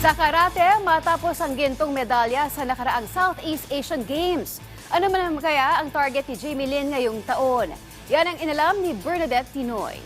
Sa karate, matapos ang gintong medalya sa nakaraang Southeast Asian Games. Ano man naman kaya ang target ni Jamie Lin ngayong taon? Yan ang inalam ni Bernadette Tinoy.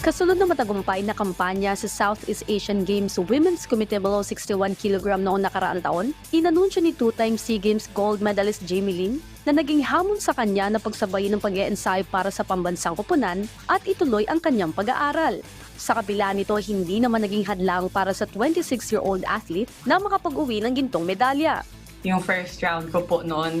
Kasunod na matagumpay na kampanya sa Southeast Asian Games Women's Committee below 61 kg noong nakaraang taon, inanunsyo ni two-time SEA Games gold medalist Jamie Lin na naging hamon sa kanya na pagsabayin ng pag ensayo para sa pambansang kupunan at ituloy ang kanyang pag-aaral. Sa kabila nito, hindi naman naging hadlang para sa 26-year-old athlete na makapag-uwi ng gintong medalya. Yung first round ko po noon,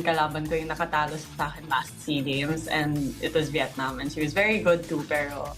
kalaban ko yung nakatalo sa akin last SEA Games and it was Vietnam and she was very good too pero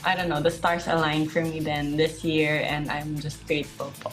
I don't know, the stars aligned for me then this year and I'm just grateful po.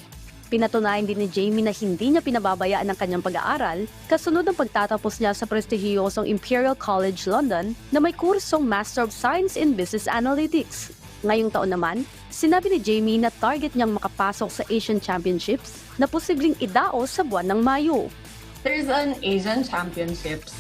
Pinatunayan din ni Jamie na hindi niya pinababayaan ang kanyang pag-aaral kasunod ng pagtatapos niya sa prestihiyosong Imperial College London na may kursong Master of Science in Business Analytics. Ngayong taon naman, sinabi ni Jamie na target niyang makapasok sa Asian Championships na posibleng idaos sa buwan ng Mayo. There's an Asian Championships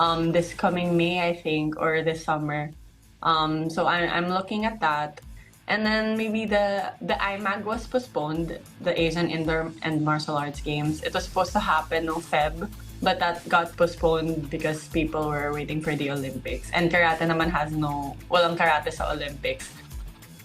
um, this coming May, I think, or this summer. Um, so I, I'm looking at that. And then maybe the the IMAG was postponed, the Asian Indoor and Martial Arts Games. It was supposed to happen no Feb, but that got postponed because people were waiting for the Olympics. And karate naman has no, walang karate sa Olympics.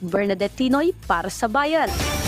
Bernadette Tinoy para sa Bayan.